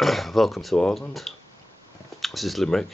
Welcome to Ireland. This is Limerick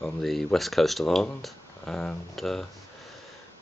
on the west coast of Ireland, and uh,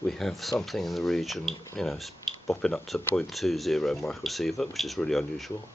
we have something in the region, you know, bopping up to 0.20 microsievert, which is really unusual.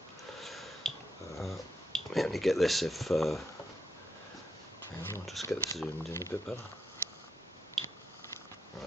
Uh, we only get this if. Uh, I'll just get this zoomed in a bit better.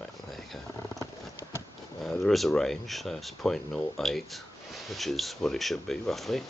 Right, there you go. Uh, there is a range, so it's 0.08 which is what it should be roughly,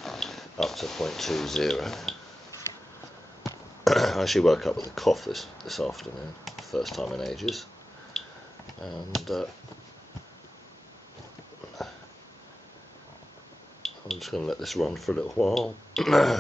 up to 0.20. I actually woke up with a cough this, this afternoon, first time in ages, and uh, I'm just going to let this run for a little while.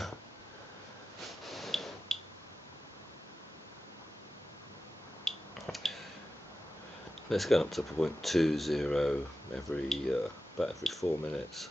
Let's go up to 0.20 every uh, about every four minutes.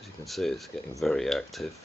As you can see, it's getting very active.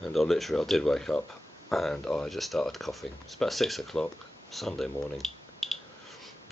And I literally, I did wake up and I just started coughing. It's about six o'clock, Sunday morning,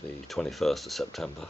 the 21st of September.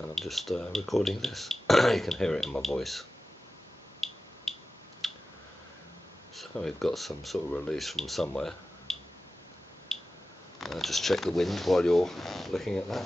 And I'm just uh, recording this. you can hear it in my voice. So we've got some sort of release from somewhere. Uh, just check the wind while you're looking at that.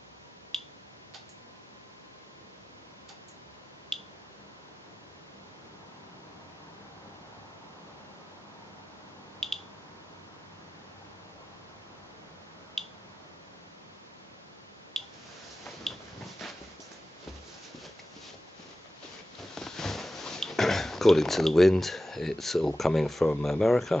According to the wind, it's all coming from America.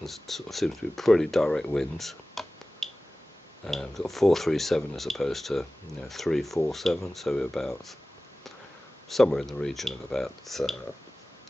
Of seems to be pretty direct winds. Uh, we've got 437 as opposed to you know, 347, so we're about somewhere in the region of about uh,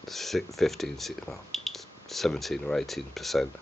15, 17 or 18 percent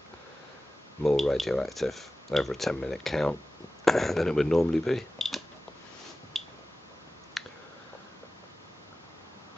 more radioactive over a 10 minute count than it would normally be.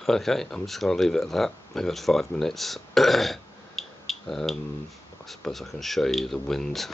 Okay, I'm just going to leave it at that. We've had five minutes. um, I suppose I can show you the wind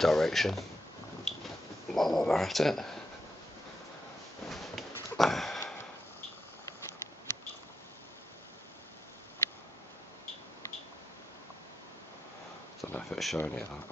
direction while we're at it. don't know if it's showing you that,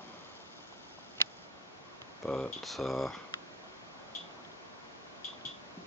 but uh,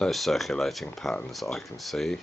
no circulating patterns that I can see.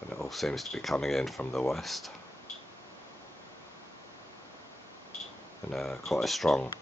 And it all seems to be coming in from the west. In a quite a strong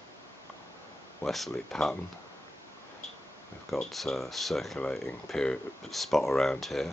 westerly pattern. We've got a circulating spot around here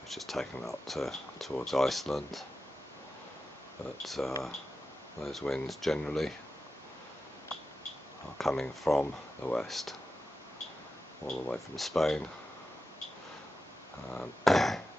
which is taken up to, towards Iceland. But uh, those winds generally are coming from the west all the way from Spain um,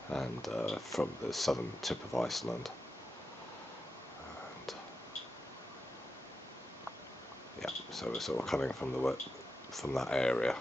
and uh, from the southern tip of Iceland. And yeah, so we're sort of coming from the from that area.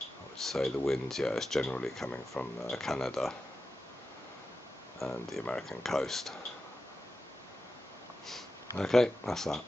I would say the wind, yeah, is generally coming from uh, Canada and the American coast. Okay, that's that.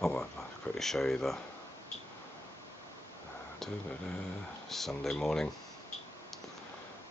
Oh, I'll quickly show you the Sunday morning.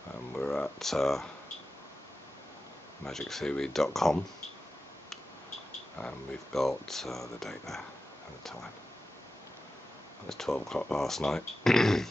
And we're at uh, magicseaweed.com and we've got uh, the date there and the time. It was 12 o'clock last night.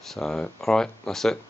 so, alright, that's it.